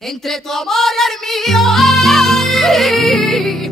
Entre tu amor y el mío hay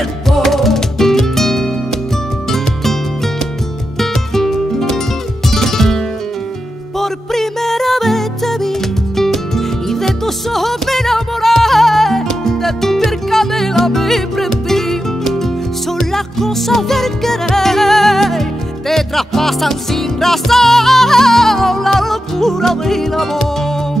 cosas del querer te traspasan sin razón la locura del amor.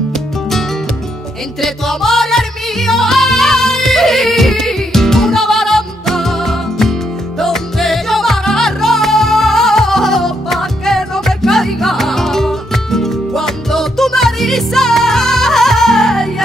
Entre tu amor y el mío hay una baranda donde yo me agarro para que no me caiga cuando tú me dices.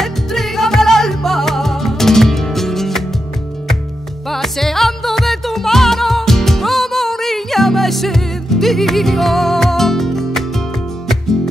Entrégame el alma, pasea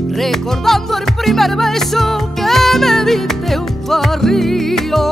recordando el primer beso que me diste un parrío.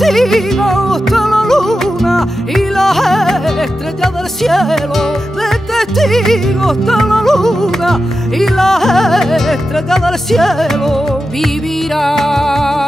testigo está la luna y las estrellas del cielo. De testigo está la luna y las estrellas del cielo. Vivirá.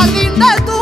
Al fin de tu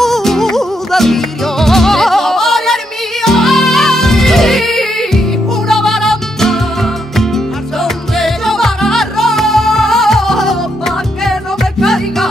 desdibrido. Debo mío ahí una baranda, por donde yo agarro para que no me caiga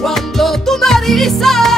cuando tu narizá.